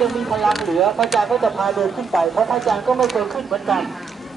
ยังมีพลังเหลือ พระอาจารย์ก็จะพาเดินขึ้นไป เพราะพระอาจารย์ก็ไม่เคยขึ้นเหมือนกัน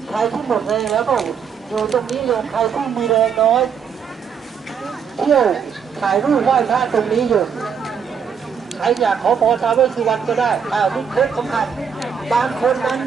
ใครที่หมดแรงแล้วก็อยู่ตรงนี้โยมใครที่มีแรงน้อย เที่ยวถ่ายรูปไหว้พระตรงนี้อยู่ใครอยากขอพรท้าวเวสสุวรรณก็ได้อ้าวนี่เคล็ดสำคัญบางคนนั้น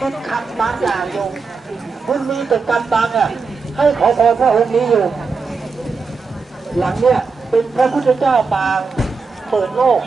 ติดขัดบางอย่างอยู่คุณมีแต่กรรมบางอะ ให้ขอพรพระองค์นี้อยู่ หลังเนี่ยเป็นพระพุทธเจ้าปางเปิดโลก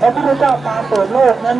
พระพุทธเจ้าปาเปิดโลกนั้น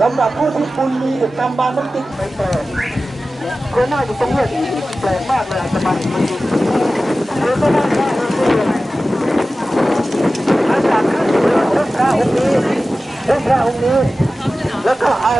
สำหรับผู้ที่คุณมีกรรมบางมันติดไปเปิดก็น่าจะต้องเลือกแปลกมากเลยอาจะมามันดีเออก็ได้แค่นี้เลยอาจารย์ขึ้นเรือพระองค์นี้พระองค์นี้ แล้วก็เอา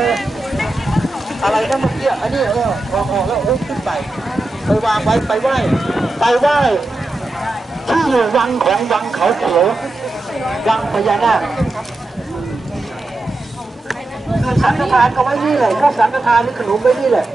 อะไรนะเมื่อกี้อันนี้เออพอออกแล้วอุ้มขึ้นไปไปวางไว้ไปไหว้ไปไหว้ที่อยู่วังของวังเขาเขียววังพญานาค คือสังฆทานก็ไว้นี่เลยก็สังฆทานนี่ขนมไว้นี่แหละ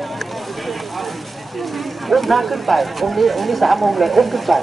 อุ้มพระขึ้นไปองค์นี้องค์นี้สามองค์เลยอุ้มขึ้นไป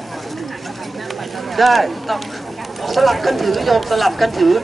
ได้ต้องสลับกันถือโยมสลับกันถือ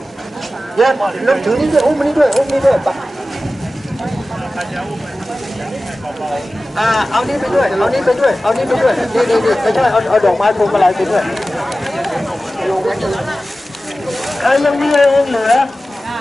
โยมแล้วถือนี่ด้วยอุ้มนี่ด้วยอุ้มนี่ด้วยไปอ่าเอานี้ไปด้วยเอานี้ไปด้วยเอานี้ไปด้วยนี่นี่นี่ไม่ใช่เอาเอาดอกไม้พวงมาลัยไปด้วยใครยังมีอะไรเหลือ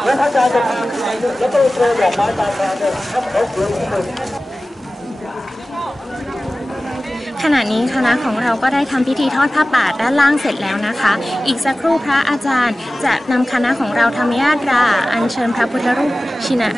แล้วถ้าอาจารย์จะพาใครแล้วก็โชว์ดอกไม้ตามทางเลยถ้าเขาเสือที่หนึ่งขณะนี้คณะของเราก็ได้ทำพิธีทอดผ้าป่าด้านล่างเสร็จแล้วนะคะ อีกสักครู่พระอาจารย์ จะนำคณะของเราธรรมยาตรา อัญเชิญพระพุทธรูปชินะ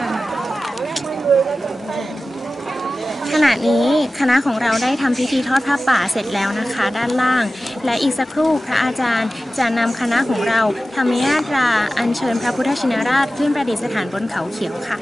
ขณะนี้คณะของเราได้ทำพิธีทอดผ้าป่าเสร็จแล้วนะคะ ด้านล่าง และอีกสักครู่พระอาจารย์จะนำคณะของเราธรรมยาตราอัญเชิญพระพุทธชินราชขึ้นประดิษฐานบนเขาเขียวค่ะ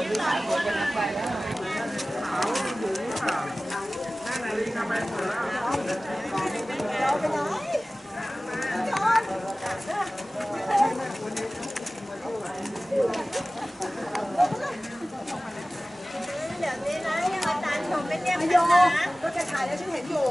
เดี๋ยวนี้นะยังอาจารย์ชมไม่เรียกกันนะ ก็จะถ่ายแล้วฉันเห็นอยู่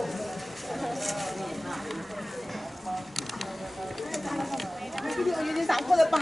วิดีโอยืนสามคนเลยปะ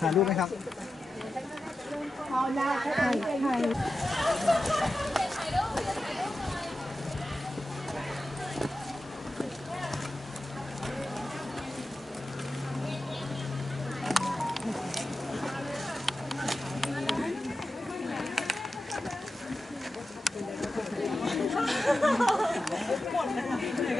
ถ่ายรูปไหมครับอ๋อไ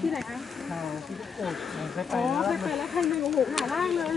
ที่ไหนอะอ๋อไปไปแล้วใครมาโอ้โหหาล่างเลย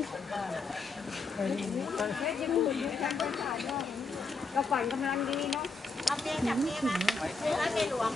กระฝันกำลังดีเนาะเอาเตียจับเมียมาเมียรักเมียหลวง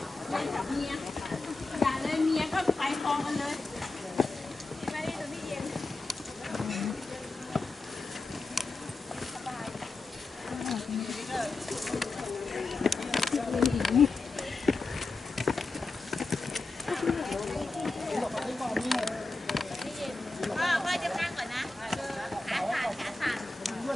จับเมียอย่าเลยเมียก็ไปคลองกันเลยไม่ได้ตรงนี้เย็นพ่อ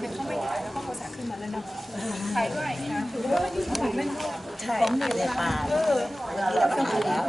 คนหนึ่งเข้าไม่ถ่ายแล้วก็โทรศัพท์ขึ้นมาแล้วเนาะถ่ายด้วยนะถือว่าที่ถ่ายไม่ใช่ในป่าเออเราต้องถ่ายแล้ว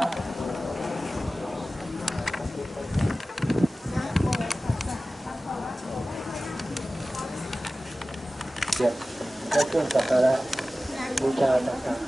เก็บและเครื่องสักการะบูชาต่าง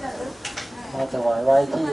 ๆมาถวายไว้ที่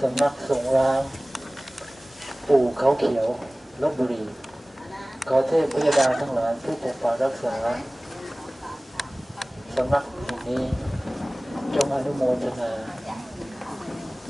สำนักสงร้างปู่เขาเขียวลบบุรี ขอเทพพยดาทั้งหลายผู้ปกปักรักษาสำนักแห่งนี้จงอนุโมทนา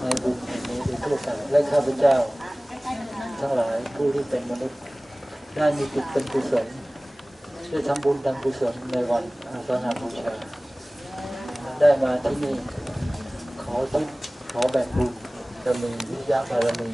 ในบุญแห่งนี้โดยทั่วกันและข้าพเจ้า ทั้งหลายผู้ที่เป็นมนุษย์ได้มีจิตเป็นกุศลได้ทำบุญทำกุศลในวันอาสาฬบูชา ได้มาที่นี่ ขอทิศขอแบ่งบุญจะมีวิทยาบารมี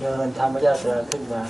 เดินธรรมญาตราขึ้นมา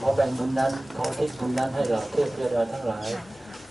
ขอแบ่งบุญนั้นขอทิศบุญนั้นให้เหล่าเทพเทวดาทั้งหลาย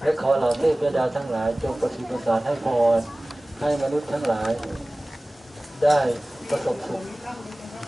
และขอเหล่าเทพเทวดาทั้งหลาย จงประสิทธิ์ประสานให้พรให้มนุษย์ทั้งหลาย ได้ประสบสุข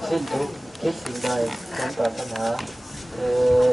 สิ้นทุกข์คิดสิ่งใดตามปรารถนาเออ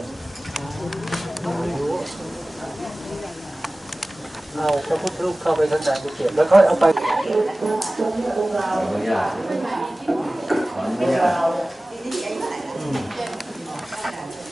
เอาพระพุทธรูปเข้าไปข้างในไปเก็บแล้วค่อยเอาไปขออนุญาตขออนุญาต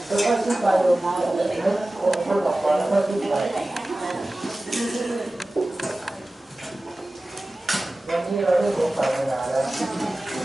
ค่อยๆขึ้นไปลงมาให้คนเขาบอกว่าค่อยๆขึ้นไปวันนี้เราได้หลงไปเวลาแล้ว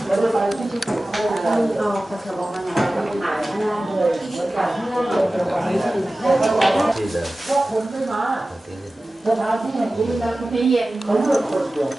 เราได้ไปที่ที่ถูกให้เวลาเอากระสอบมาหน่อยไปถ่ายข้างหน้าเลยเหมือนกันที่เราเดินไปวันนี้ให้เราไว้ที่เดิมเพราะคนไม่มาที่นี่สถานที่แห่งนี้นะพี่เย็นเขาเลือกคนเดียว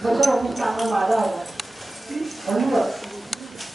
ไม่ใช่ว่ามีตังค์แล้วมาได้นะเขาเลือก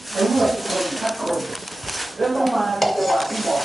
เขาเลือกคนคัดคน แล้วต้องมาในจังหวะที่เหมาะ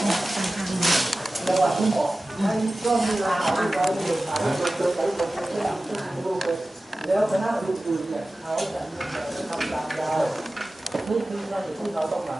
จังหวะที่เหมาะให้ก็มีลาที่เราเดินทางไปเจอไปเจอไปเจอไปแล้วคณะอื่นๆเนี่ยเขาจะทำตามเรานี่คือสิ่งที่เราต้องมา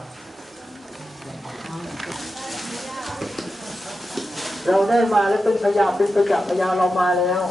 เราได้มาแล้วเป็นพยาเป็นประจักษ์พยาเรามาแล้ว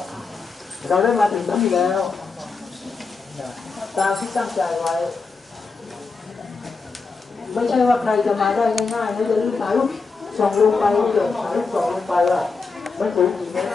เราได้มาถึงที่แล้วตามที่ตั้งใจไว้ ไม่ใช่ว่าใครจะมาได้ง่ายๆนะอย่าลืมถ่ายรูปส่องลงไปเกิดถ่ายรูปส่องลงไปว่ามันสูงกี่เมตร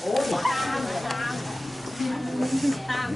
โอ้ย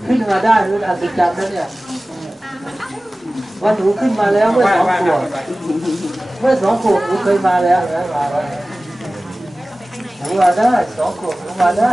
ขึ้นมาได้รู้อัศจรรย์นะเนี่ยว่าหนูขึ้นมาแล้วเมื่อสองขวบเมื่อสองขวบหนูเคยมาแล้วนะมาแล้วหนูมาได้สองขวบหนูมาได้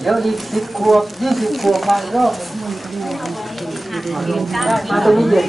เดี๋ยวอีกสิบขวบยี่สิบขวบมาอีกรอบหนึ่งได้มาตรงนี้เย็น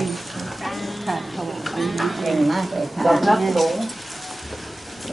เก่งมากเลยค่ะสำนักสงฆ์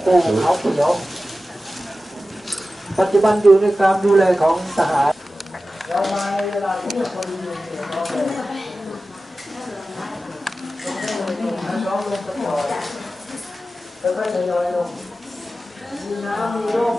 ปู่เขาเขียวปัจจุบันอยู่ในการดูแลของทหารเรามาในเวลาที่คนอยู่เนี่ยเราเลยน้องลงสปอร์ตแล้วก็ทยอยลงมีน้ำมีร่ม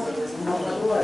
ลงมาด้วย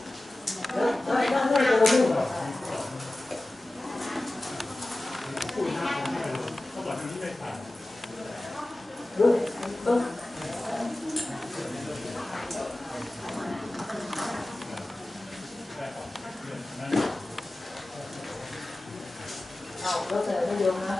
เอาแล้วแต่ไม่เดียวนะ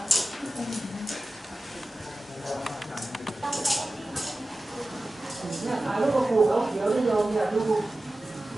เนี่ยถ่ายรูปกระปูเขาเขียวได้โยมเนี่ยดู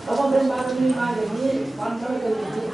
เขาก็เป็นบารมีมาอย่างนี้วันก็ไม่เป็นอย่างนี้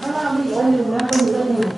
ข้างล่างมีองค์หนึ่งนะเขาอยู่ด้หนึ่ง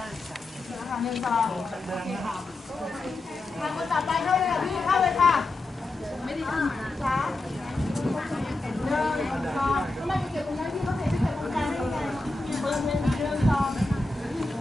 หนึ่งสองโอเคค่ะทางคนต่อไปเข้าเลยค่ะพี่เข้าเลยค่ะ ไม่ได้ขึ้นช้าหนึ่งสองทำไมเก็บตรงนั้นพี่เขาเห็นที่เก็บตรงกลางได้ไงเบอร์หนึ่งหนึ่งสอง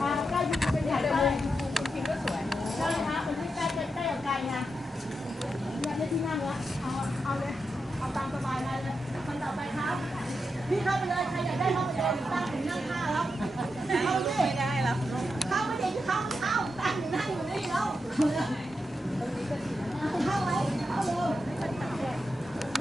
มาใกล้ยู่เป็นใหญ่เลยคุณพิมก็สวยใช่ค่ะคนที่ใกล้ใกล้ใกล้กับไกลไงอยากได้ที่นั่งละเอาเอาเลยเอาตามสบายมาเลยคนต่อไปครับ พี่เข้าไปเลยใครอยากได้เข้าไปเลยตั้งถึงนั่งข้าแล้วเข้าดิไม่ได้แล้ว ไว้เข้าเลย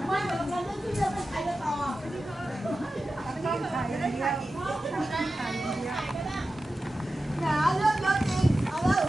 ไม่เหมือนกันเรื่องที่เรื่องเป็นใครจะต่ออย่าเลือกเยอะจริงเอาเลย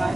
ยั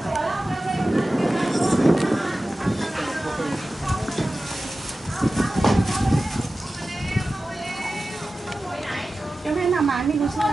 งไม่นำมาไม่รู้ชื่